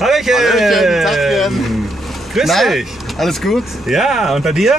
Hallöchen! Hallöchen, Tagchen. Grüß Na, dich! alles gut? Ja, und bei dir?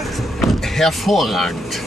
Hervorragend.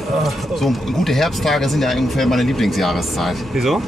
So gute Herbsttage sind ja ungefähr meine Lieblingsjahreszeit. Wieso?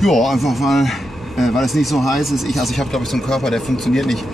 Ja, einfach weil, äh, weil es nicht so heiß ist. Ich, also ich habe glaube ich so einen Körper, der funktioniert nicht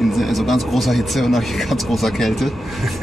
in so- ganz großer Hitze und auch in ganz großer Kälte.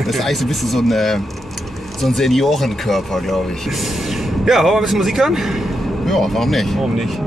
Das ist eigentlich so ein bisschen so ein, äh, so ein Seniorenkörper, glaube ich. Ja, wollen wir ein bisschen Musik hören? Ja, warum nicht? Warum nicht?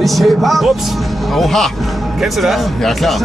Ich heb ab Ups, Oha! kennst du das? Ja klar.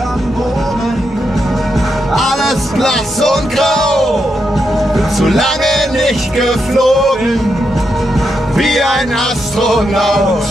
Alles blass und grau, zu lange nicht geflogen, wie ein Astronaut.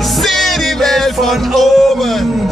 Ich sehe die Welt von oben,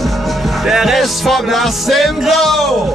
der Rest verblasst im Grau.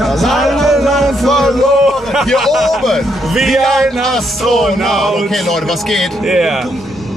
Alleine lang verloren, hier oben, wie ein Astronaut. Okay Leute, was geht? Ja.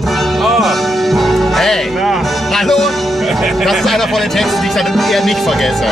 Oh, Hey, na. hallo? Das ist einer von den Texten, die ich dann eher nicht vergesse.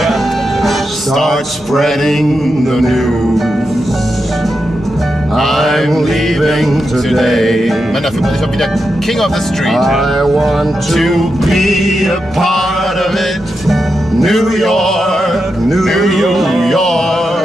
Start spreading the news. I'm leaving today. Man, dafür muss ich mal wieder King of the Street. I want to be a part of it. New York, New York.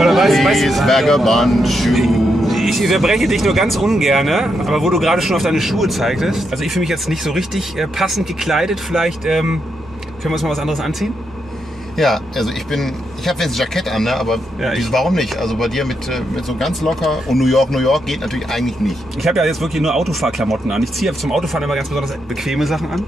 Oder weißt, weißt These vagabond shoes. Ich unterbreche dich nur ganz ungerne, aber wo du gerade schon auf deine Schuhe zeigtest. Also ich fühle mich jetzt nicht so richtig äh, passend gekleidet. Vielleicht ähm, können wir uns mal was anderes anziehen? Ja, also ich bin, ich habe jetzt ein Jackett an, ne? aber Ja, ich- warum nicht? Also bei dir mit, äh, mit so ganz locker und New York, New York geht natürlich eigentlich nicht. Ich habe ja jetzt wirklich nur Autofahrklamotten an. Ich ziehe zum Autofahren immer ganz besonders bequeme Sachen an.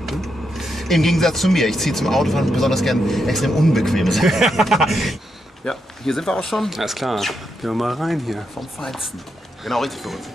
Im Gegensatz zu mir, ich ziehe zum Autofahren besonders gern extrem unbequeme Sachen. ja, hier sind wir auch schon. Alles klar. Gehen wir mal rein hier. Vom Feinsten. Genau, richtig für uns.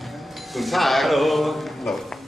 Guten Tag. Hallo.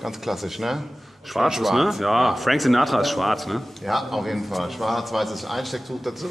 Ganz klassisch, ne? Schwarz, Schwarz. ne? Ja, Frank Sinatra ist schwarz, ne? Ja, auf jeden Fall. Schwarz, weißes Einstecktuch dazu.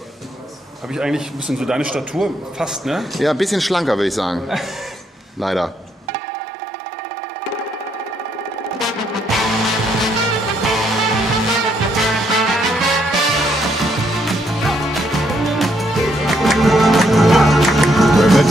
Habe ich eigentlich ein bisschen so deine Statur fast, ne? Ja, ein bisschen schlanker, würde ich sagen. Leider.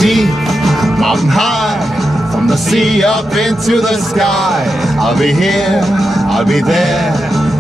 River mountain high, the sea up into the sky. I'll be here, I'll be there.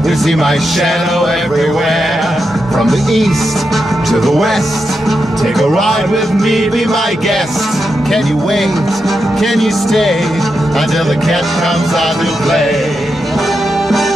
You see my shadow everywhere. From the east to the west, take a ride with me, be my guest. Can you wait? Can you stay until the cat comes out to play?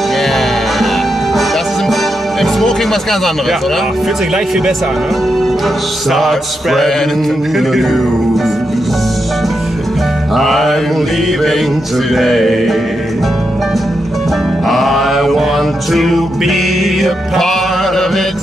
Yeah. Das ist im, im Smoking was ganz anderes, Ja, oder? ja, fühlt sich gleich viel besser an, ne? Start spreading the news. I'm leaving today. I want to be a part of it.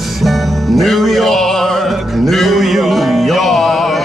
New York, New York.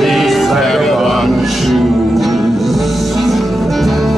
These vagabond shoes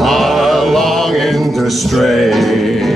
are longing to stray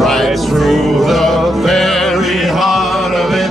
right through the very heart of it.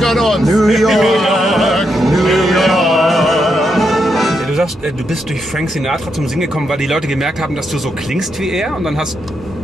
Gehört uns. New Äh, du bist durch Frank Sinatra zum Singen gekommen, weil die Leute gemerkt haben, dass du so klingst wie er und dann hast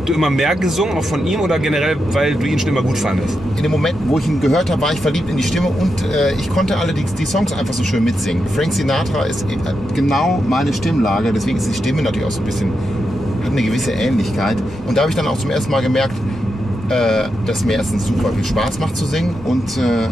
du immer mehr gesungen, auch von ihm oder generell, weil du ihn schon immer gut fandest? In dem Moment, wo ich ihn gehört habe, war ich verliebt in die Stimme und äh, ich konnte alle die, die Songs einfach so schön mitsingen. Frank Sinatra ist äh, genau meine Stimmlage, deswegen ist die Stimme natürlich auch so ein bisschen, hat eine gewisse Ähnlichkeit. Und da habe ich dann auch zum ersten Mal gemerkt, äh, dass mir erstens super viel Spaß macht zu singen und äh,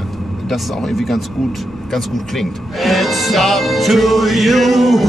dass es auch irgendwie ganz gut, ganz gut klingt. It's up to you,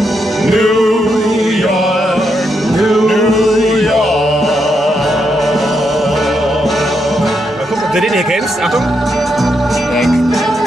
New York, New York. Mal gucken, ob du den hier kennst. Achtung.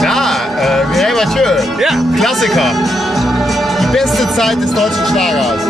Ja, äh, hey, Mathieu. Ja. Klassiker. Die beste Zeit des deutschen Schlagers.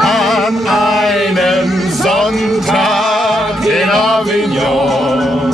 An einem Sonntag in Avignon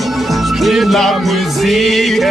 La Musique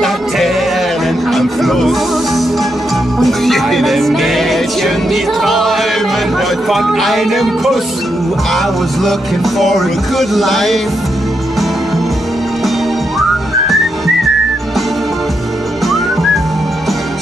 Laternen am Fluss. Mädchen, die träumen heute von einem Kuss. I was looking for a good life.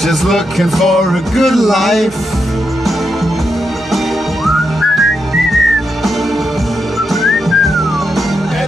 Just looking for a good life.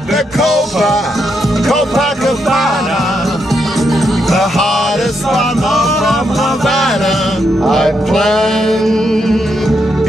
The Copa, Copacabana, the hottest spot from Havana. I planned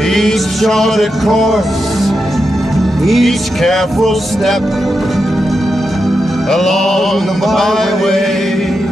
each charted course, each careful step along the byway,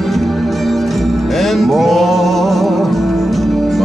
and more,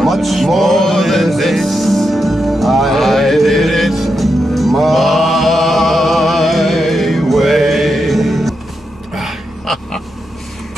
much more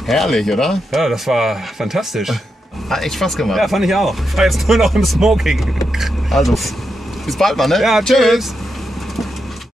Herrlich, oder? Ja, das war fantastisch. Hat echt Spaß gemacht. Ja, fand ich auch. War jetzt nur noch im Smoking. Also, bis bald mal, ne? Ja, tschüss.